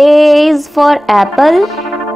A is for apple.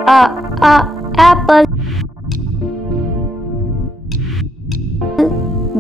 A, a, apple.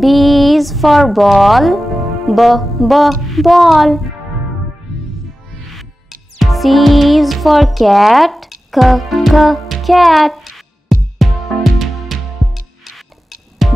B is for ball. B, b, ball. C is for cat. C, c, cat.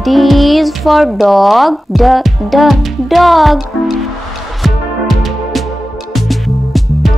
D is for dog. D, d, dog.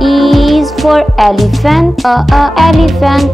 E is for elephant. A, a, elephant.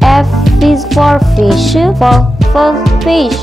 F is for fish. For, for fish.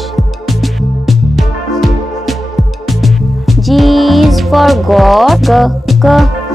G is for God. G, g,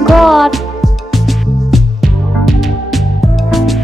God.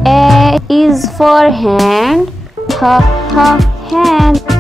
A is for hand. H, h, hand.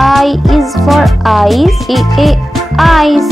I is for eyes. A, a, eyes.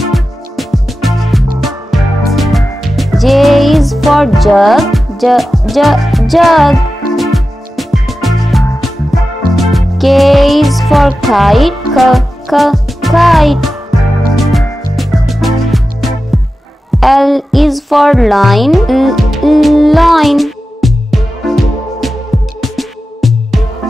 J is for jug. J, j, jug. K is for kite. K, k, kite. L is for line. L, line.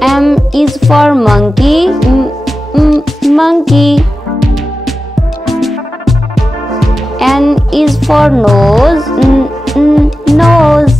M is for monkey. Monkey. N is for nose. N, n, nose.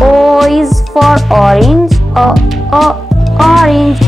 O is for orange. O, o, orange.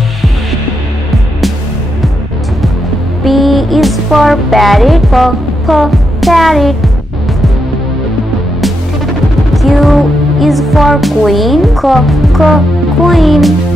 P is for parrot. P, p, parrot. Q is for queen. Q, q, queen.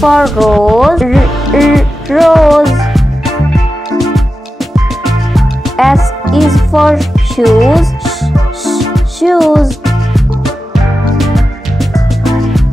For rose. R, rose. S is for shoes. Sh, sh, shoes.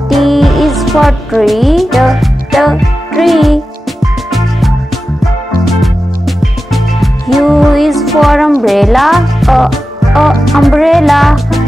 T is for tree. T, t, tree. U is for umbrella. A, a, umbrella.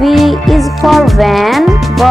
V is for van. V,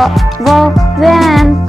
v, van.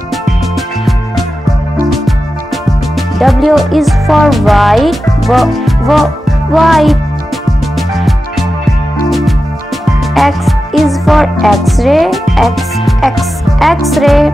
W is for white. V, v, white. X is for X-ray. X, X, X-ray.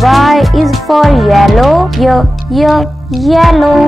Y is for yellow. Y, y, yellow.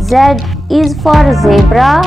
Z is for zebra.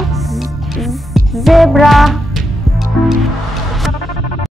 Z zebra.